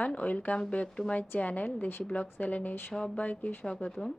Everyone welcome back to my channel Desi vlog চ্যানেলে সবাইকে স্বাগতম।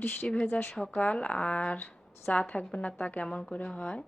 বৃষ্টি ভেজা সকাল আর চা থাকবে না তা কেমন করে হয়?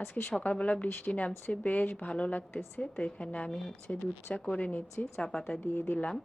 আজকে সকালবেলা বৃষ্টি নামছে, বেশ ভালো লাগতেছে, তো এখানে আমি হচ্ছে দুধ চা করে নিচ্ছি, চা পাতা দিয়ে দিলাম।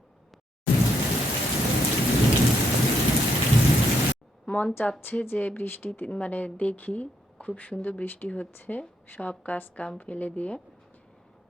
মন চাচ্ছে যে বৃষ্টি মানে দেখি, খুব সুন্দর বৃষ্টি হচ্ছে, সব কাজ কাম ফেলে দিয়ে।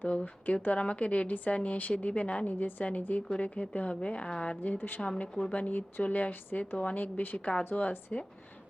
তো কেউ তো আর আমাকে রেডি চা নিয়ে এসে দিবে না, নিজের চা নিজেই করে খেতে হবে। আর যেহেতু সামনে কোরবানি ঈদ চলে আসছে, তো অনেক বেশি কাজও আছে।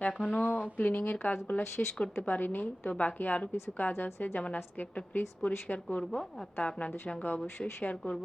এখনও ক্লিনিংয়ের কাজগুলো শেষ করতে পারিনি, তো বাকি আরও কিছু কাজ আছে। যেমন আজকে একটা ফ্রিজ পরিষ্কার করব, আর তা আপনাদের সঙ্গে অবশ্যই শেয়ার করব।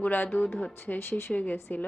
গুঁড়া দুধ হচ্ছে, শেষ হয়ে গেছিল।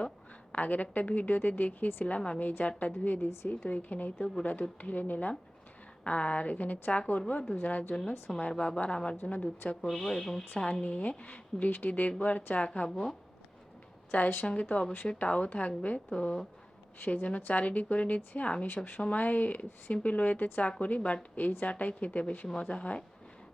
আগের একটা ভিডিওতে দেখিয়েছিলাম, আমি এই জারটা ধুয়ে দিয়েছি, তো এখানেই তো গুঁড়া দুধ ঢেলে নিলাম। আর এখানে চা করব দুজনের জন্য সময়ের বাবা আর আমার জন্য দুধ চা করব এবং চা নিয়ে বৃষ্টি দেখব আর চা খাব। চায়ের সঙ্গে তো অবশ্যই টাও থাকবে, তো সেই জন্য চা রেডি করে নিচ্ছি। আমি সব সময় সিম্পল ওয়েতে চা করি বাট এই চাটাই খেতে বেশি মজা হয়।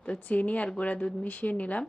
তো চিনি আর গোড়া দুধ মিশিয়ে নিলাম।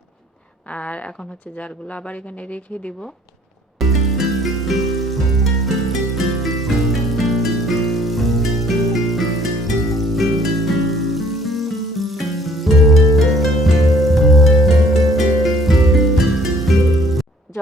আর এখন হচ্ছে জারগুলো আবার এখানে রেখে দিব।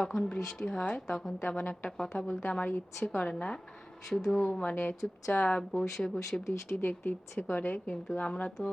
যখন বৃষ্টি হয়, তখন তেমন একটা কথা বলতে আমার ইচ্ছে করে না। শুধু মানে চুপচাপ বসে বসে বৃষ্টি দেখতে ইচ্ছে করে, কিন্তু আমরা তো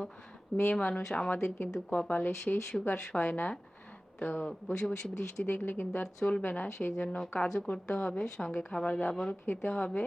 মেয়ে মানুষ, আমাদের কিন্তু কপালে সেই সুগার সয় না। তো বসে বসে বৃষ্টি দেখলে কিন্তু আর চলবে না, সেই জন্য কাজও করতে হবে, সঙ্গে খাবার দাবারও খেতে হবে,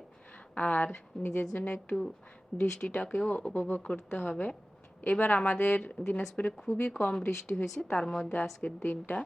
আর নিজের জন্য একটু বৃষ্টিটাকেও উপভোগ করতে হবে। এবার আমাদের দিনাজপুরে খুবই কম বৃষ্টি হয়েছে, তার মধ্যে আজকের দিনটা।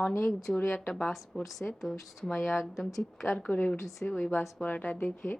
অনেক জোরে একটা বাস পড়ছে। তো সুমাইয়া একদম চিৎকার করে উঠেছে ওই বাস পড়াটা দেখে।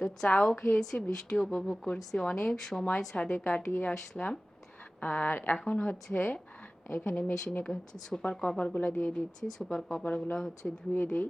তো চাও খেয়েছি, বৃষ্টি উপভোগ করছি, অনেক সময় ছাদে কাটিয়ে আসলাম। আর এখন হচ্ছে এখানে মেশিনে হচ্ছে সুপার কভারগুলো দিয়ে দিচ্ছি। সুপার কভারগুলো হচ্ছে ধুয়ে দিই।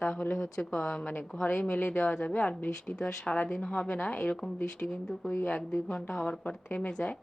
তাহলে হচ্ছে মানে ঘরেই মেলে দেওয়া যাবে। আর বৃষ্টি তো আর সারাদিন হবে না। এরকম বৃষ্টি কিন্তু ওই এক দুই ঘণ্টা হওয়ার পর থেমে যায়।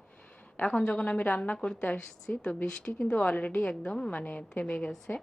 এখন যখন আমি রান্না করতে আসছি, তো বৃষ্টি কিন্তু অলরেডি একদম মানে থেমে গেছে।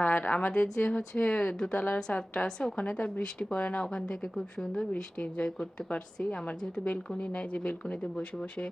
আর আমাদের যে হচ্ছে দোতলার ছাদটা আছে, ওখানে তার বৃষ্টি পড়ে না। ওখান থেকে খুব সুন্দর বৃষ্টি এনজয় করতে পারছি। আমার যেহেতু বেলকুনি নাই, যে বেলকুনিতে বসে বসে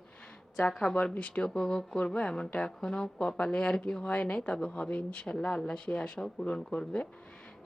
চা খাবার বৃষ্টি উপভোগ করব, এমনটা এখনও কপালে আর কি হয় নাই। তবে হবে ইনশাল্লাহ, আল্লাহ সে আশাও পূরণ করবে।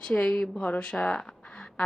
সেই ভরসা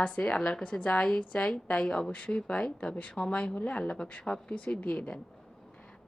আছে। আল্লাহর কাছে যাই চাই, তাই অবশ্যই পাই। তবে সময় হলে আল্লাপাক সব কিছুই দিয়ে দেন।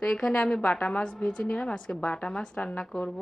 তো এখানে আমি বাটা মাছ ভেজে নিলাম। আজকে বাটা মাছ রান্না করব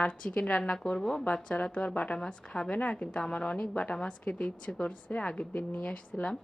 আর চিকেন রান্না করব। বাচ্চারা তো আর বাটা মাছ খাবে না, কিন্তু আমার অনেক বাটা মাছ খেতে ইচ্ছে করছে। আগের দিন নিয়ে আসছিলাম।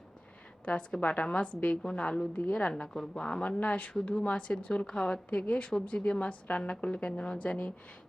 তো আজকে বাটা মাছ, বেগুন, আলু দিয়ে রান্না করব। আমার না শুধু মাছের ঝোল খাওয়ার থেকে সবজি দিয়ে মাছ রান্না করলে কেন জানি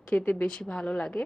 খেতে বেশি ভালো লাগে।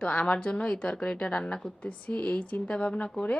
তো আমার জন্য এই তরকারিটা রান্না করতেছি। এই চিন্তা ভাবনা করে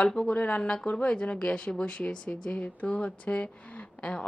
অল্প করে রান্না করব এই জন্য গ্যাসে বসিয়েছি। যেহেতু হচ্ছে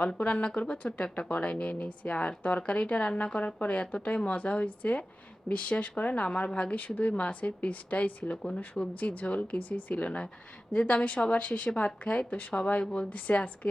অল্প রান্না করব, ছোট্ট একটা কড়াই নিয়ে নিয়েছি। আর তরকারিটা রান্না করার পরে এতটাই মজা হয়েছে, বিশ্বাস করেন আমার ভাগে শুধু ওই মাছের পিসটাই ছিল, কোনো সবজি ঝোল কিছুই ছিল না। যেহেতু আমি সবার শেষে ভাত খাই, তো সবাই বলতেছে আজকে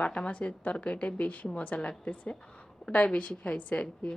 বাটা মাছের তরকারিটাই বেশি মজা লাগতেছে, ওটাই বেশি খাইছে আর কি।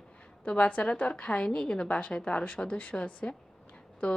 তো বাচ্চারা তো আর খায়নি, কিন্তু বাসায় তো আরও সদস্য আছে। তো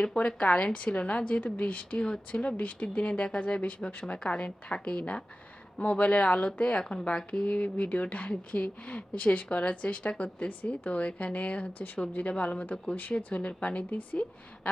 এরপরে কারেন্ট ছিল না, যেহেতু বৃষ্টি হচ্ছিল, বৃষ্টির দিনে দেখা যায় বেশিরভাগ সময় কারেন্ট থাকেই না। মোবাইলের আলোতে এখন বাকি ভিডিওটা আর কি শেষ করার চেষ্টা করতেছি। তো এখানে হচ্ছে সবজিটা ভালো মতো কষিয়ে ঝোলের পানি দিছি।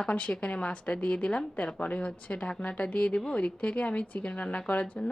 এখন সেখানে মাছটা দিয়ে দিলাম। তারপরে হচ্ছে ঢাকনাটা দিয়ে দিব। ওই দিক থেকে আমি চিকেন রান্না করার জন্য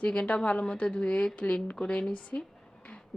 চিকেনটা ভালো মতো ধুয়ে ক্লিন করে নিছি।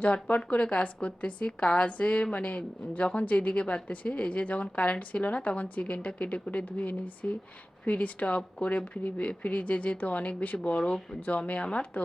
ঝটপট করে কাজ করতেছি। কাজে মানে যখন যেদিকে পারতেছি, এই যে যখন কারেন্ট ছিল না, তখন চিকেনটা কেটে কুটে ধুয়ে নিয়েছি ফ্রিজটা করে ফ্রিজে যেহেতু অনেক বেশি বরফ জমে আমার, তো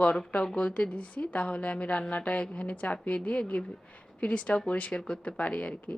বরফটাও গলতে দিছি। তাহলে আমি রান্নাটা এখানে চাপিয়ে দিয়ে গিয়ে ফ্রিজটাও পরিষ্কার করতে পারি আর কি।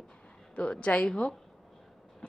তো যাই হোক,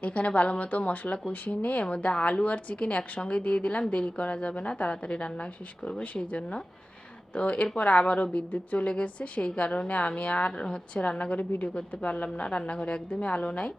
এখানে ভালো মতো মশলা কষিয়ে নিয়ে, এর মধ্যে আলু আর চিকেন একসঙ্গে দিয়ে দিলাম, দেরি করা যাবে না, তাড়াতাড়ি রান্না শেষ করব সেই জন্য। তো এরপর আবারও বিদ্যুৎ চলে গেছে, সেই কারণে আমি আর হচ্ছে রান্নাঘরে ভিডিও করতে পারলাম না, রান্নাঘরে একদমই আলো নাই।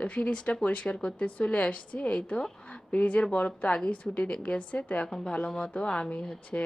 তো ফ্রিজটা পরিষ্কার করতে চলে আসছি। এই তো ফ্রিজের বরফ তো আগেই ছুটে গেছে, তো এখন ভালো মতো আমি হচ্ছে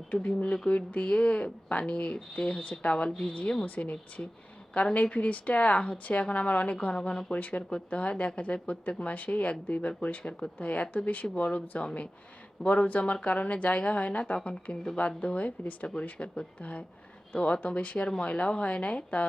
একটু ভিম লিকুইড দিয়ে পানিতে হচ্ছে টাওয়াল ভিজিয়ে মুছে নিচ্ছি। কারণ এই ফ্রিজটা হচ্ছে এখন আমার অনেক ঘন ঘন পরিষ্কার করতে হয়, দেখা যায় প্রত্যেক মাসেই এক দুইবার পরিষ্কার করতে হয়। এত বেশি বরফ জমে, বরফ জমার কারণে জায়গা হয় না, তখন কিন্তু বাধ্য হয়ে ফ্রিজটা পরিষ্কার করতে হয়। তো অত বেশি আর ময়লাও হয় নাই, তা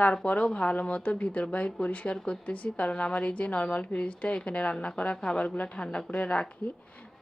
তারপরেও ভালো মতো ভিতর বাহির পরিষ্কার করতেছি। কারণ আমার এই যে নর্মাল ফ্রিজটা এখানে রান্না করা খাবারগুলো ঠান্ডা করে রাখি।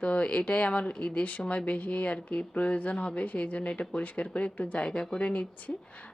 তো এটাই আমার ঈদের সময় বেশি আর কি প্রয়োজন হবে। সেই জন্য এটা পরিষ্কার করে একটু জায়গা করে নিচ্ছি।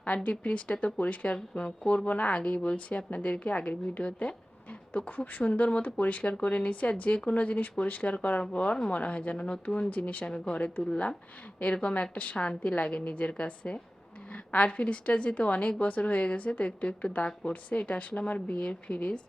আর ডিপ ফ্রিজটা তো পরিষ্কার করব না, আগেই বলছি আপনাদেরকে আগের ভিডিওতে। তো খুব সুন্দর মতো পরিষ্কার করে নিচ্ছি। আর যে কোনো জিনিস পরিষ্কার করার পর মনে হয় যেন নতুন জিনিস আমি ঘরে তুললাম। এরকম একটা শান্তি লাগে নিজের কাছে। আর ফ্রিজটা যেহেতু অনেক বছর হয়ে গেছে, তো একটু একটু দাগ পড়ছে। এটা আসলে আমার বিয়ের ফ্রিজ।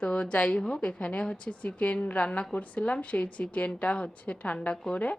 তো যাই হোক, এখানে হচ্ছে চিকেন রান্না করছিলাম। সেই চিকেনটা হচ্ছে ঠান্ডা করে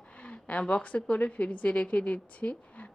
বক্সে করে ফ্রিজে রেখে দিচ্ছি।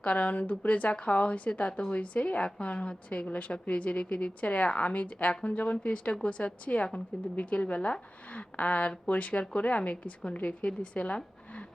কারণ দুপুরে যা খাওয়া হয়েছে তা তো হয়েছেই। এখন হচ্ছে এগুলো সব ফ্রিজে রেখে দিচ্ছি। আর আমি এখন যখন ফ্রিজটা গোছাচ্ছি, এখন কিন্তু বিকেলবেলা। আর পরিষ্কার করে আমি কিছুক্ষণ রেখে দিছিলাম।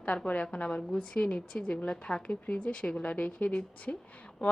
তারপরে এখন আবার গুছিয়ে নিচ্ছি, যেগুলো থাকে ফ্রিজে সেগুলো রেখে দিচ্ছি।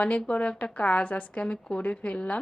অনেক বড় একটা কাজ আজকে আমি করে ফেললাম।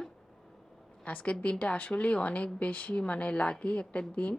আজকের দিনটা আসলেই অনেক বেশি মানে লাকি একটা দিন।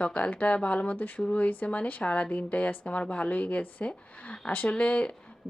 সকালটা ভালো মতো শুরু হয়েছে মানে সারা দিনটাই আজকে আমার ভালোই গেছে। আসলে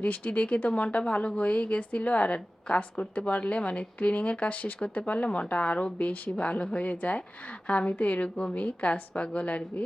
বৃষ্টি দেখে তো মনটা ভালো হয়েই গেছিল আর কাজ করতে পারলে মানে ক্লিনিংয়ের কাজ শেষ করতে পারলে মনটা আরও বেশি ভালো হয়ে যায়। আমি তো এরকমই কাজ পাগল আর কি।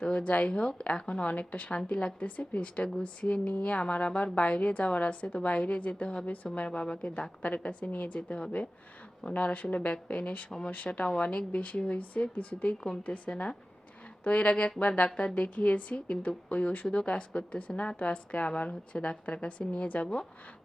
তো যাই হোক, এখন অনেকটা শান্তি লাগতেছে। ফ্রিজটা গুছিয়ে নিয়ে আমার আবার বাইরে যাওয়ার আছে। তো বাইরে যেতে হবে। সুমাইয়ের বাবাকে ডাক্তারের কাছে নিয়ে যেতে হবে। ওনার আসলে ব্যাক পেইনের সমস্যাটা অনেক বেশি হয়েছে, কিছুতেই কমতেছে না। তো এর আগে একবার ডাক্তার দেখিয়েছি, কিন্তু ওই ওষুধও কাজ করতেছে না। তো আজকে আবার হচ্ছে ডাক্তারের কাছে নিয়ে যাব।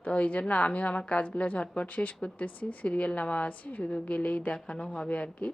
তো এই জন্য আমিও আমার কাজগুলো ঝটপট শেষ করতেছি। সিরিয়াল নেওয়া আছে, শুধু গেলেই দেখানো হবে আর কি।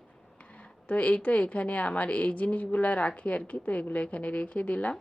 তো এই তো এখানে আমার এই জিনিসগুলো রাখি আর কি, তো এগুলো এখানে রেখে দিলাম।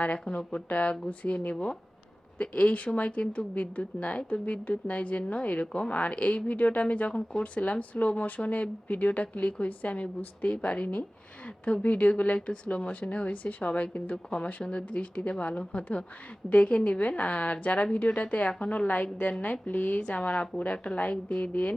আর এখন উপরটা গুছিয়ে নেব। তো এই সময় কিন্তু বিদ্যুৎ নাই। তো বিদ্যুৎ নাই জন্য এরকম। আর এই ভিডিওটা আমি যখন করছিলাম স্লো মোশনে ভিডিওটা ক্লিক হয়েছে, আমি বুঝতেই পারিনি। তো ভিডিওগুলো একটু স্লো মোশনে হয়েছে, সবাই কিন্তু ক্ষমা সুন্দর দৃষ্টিতে ভালো মতো দেখে নেবেন। আর যারা ভিডিওটাতে এখনও লাইক দেন নাই প্লিজ আমার আপুরা একটা লাইক দিয়ে দিন।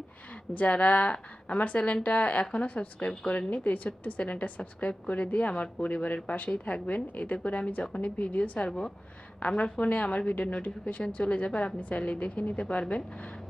যারা আমার চ্যানেলটা এখনও সাবস্ক্রাইব করেননি, তো এই ছোট্ট চ্যানেলটা সাবস্ক্রাইব করে দিয়ে আমার পরিবারের পাশেই থাকবেন। এতে করে আমি যখনই ভিডিও ছাড়বো আপনার ফোনে আমার ভিডিওর নোটিফিকেশন চলে যাবে আর আপনি চাইলেই দেখে নিতে পারবেন।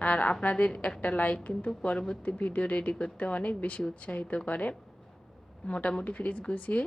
আর আপনাদের একটা লাইক কিন্তু পরবর্তী ভিডিও রেডি করতে অনেক বেশি উৎসাহিত করে। মোটামুটি ফ্রিজ গুছিয়ে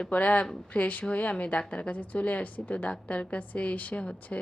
এরপরে ফ্রেশ হয়ে আমি ডাক্তারের কাছে চলে আসছি। তো ডাক্তারের কাছে এসে হচ্ছে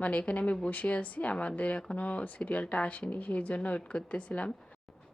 মানে এখানে আমি বসে আছি। আমাদের এখনও সিরিয়ালটা আসেনি, সেই জন্য ওয়েট করতেছিলাম।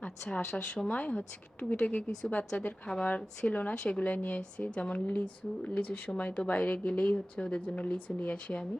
আচ্ছা আসার সময় হচ্ছে টুকিটাকি কিছু বাচ্চাদের খাবার ছিল না সেগুলো নিয়ে এসেছি যেমন লিচু, লিচুর সময় তো বাইরে গেলেই হচ্ছে ওদের জন্য লিচু নিয়ে আসি আমি।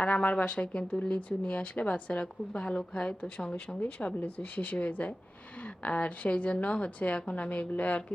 আর আমার বাসায় কিন্তু লিচু নিয়ে আসলে বাচ্চারা খুব ভালো খায়, তো সঙ্গে সঙ্গেই সব লিচু শেষ হয়ে যায়। আর সেই জন্য হচ্ছে এখন আমি এগুলো আর কি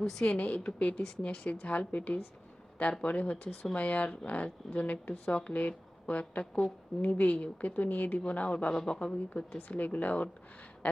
গুছিয়ে নিই। একটু পেটিস নিয়ে আসছি, ঝাল পেটিস। তারপরে হচ্ছে সুমাইয়ার জন্য একটু চকলেট ও একটা কোক নিবেই, ওকে তো নিয়ে দিব না, ওর বাবা বকাবকি করতেছিল, এগুলো ওর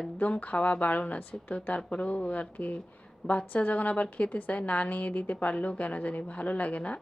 একদম খাওয়া বারণ আছে। তো তারপরেও আর কি, বাচ্চা যখন আবার খেতে চায়, না নিয়ে দিতে পারলেও কেন জানি ভালো লাগে না।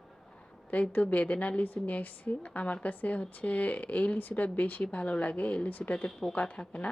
তো এই তো বেদেনা লিচু নিয়ে এসেছি আমার কাছে হচ্ছে এই লিচুটা বেশি ভালো লাগে, এই লিচুটাতে পোকা থাকে না।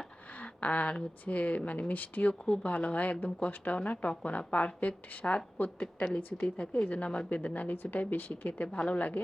আর হচ্ছে মানে মিষ্টিও খুব ভালো হয়, একদম কষ্টও না, টকও না পারফেক্ট স্বাদ প্রত্যেকটা লিচুতেই থাকে, এই জন্য আমার বেদেনা লিচুটাই বেশি খেতে ভালো লাগে।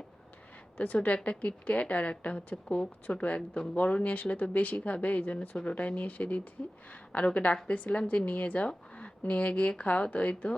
তো ছোট একটা কিটক্যাট আর একটা হচ্ছে কোক ছোট একদম। বড় নিয়ে আসলে তো বেশি খাবে এই জন্য ছোটোটাই নিয়ে এসে দিচ্ছি। আর ওকে ডাকতেছিলাম যে, নিয়ে যাও। নিয়ে গিয়ে খাও। তো এই তো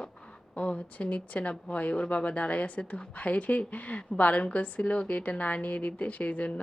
ও হচ্ছে নিচ্ছে না, ভয়। ওর বাবা দাঁড়াই আছে তো বাইরে বারণ করছিল ওকে এটা না নিয়ে দিতে সেই জন্য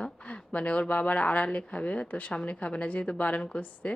মানে ওর বাবার আড়ালে খাবে, তো সামনে খাবে না। যেহেতু বারণ করছে,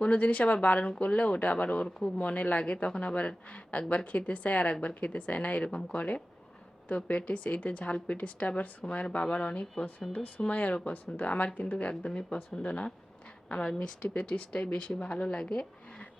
কোনো জিনিস আবার বারণ করলে ওটা আবার ওর খুব মনে লাগে। তখন আবার একবার খেতে চায় আর একবার খেতে চায় না, এরকম করে। তো পেটিস, এই তো ঝাল পেটিসটা আবার সুমাইয়ের বাবার অনেক পছন্দ, সুমাইয়েরও পছন্দ। আমার কিন্তু একদমই পছন্দ না। আমার মিষ্টি পেটিসটাই বেশি ভালো লাগে।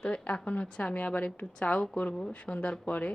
তো এখন হচ্ছে আমি আবার একটু চাও করব সন্ধ্যার পরে।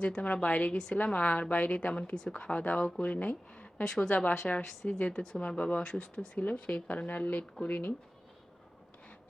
যেহেতু আমরা বাইরে গেছিলাম, আর বাইরে তেমন কিছু খাওয়া দাওয়াও করি নাই। সোজা বাসায় আসছি, যেহেতু তোমার বাবা অসুস্থ ছিল, সেই কারণে আর লেট করিনি।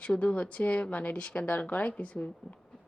শুধু হচ্ছে মানে রিস্কা দাঁড় করায় কিছু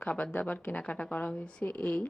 খাবার-দাবার কেনাকাটা করা হয়েছে এই।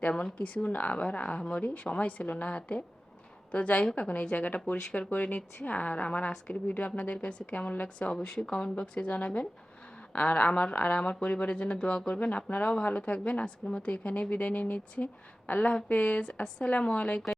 তেমন কিছু না আবার আহামরি সময় ছিল না হাতে। তো যাই হোক এখন এই জায়গাটা পরিষ্কার করে নিচ্ছি। আর আমার আজকের ভিডিও আপনাদের কাছে কেমন লাগছে অবশ্যই কমেন্ট বক্সে জানাবেন। আর আমার আর আমার পরিবারের জন্য দোয়া করবেন। আপনারাও ভালো থাকবেন। আজকের মতো এখানেই বিদায় নিয়ে নিচ্ছি। আল্লাহ হাফেজ। আসসালামু আলাইকুম।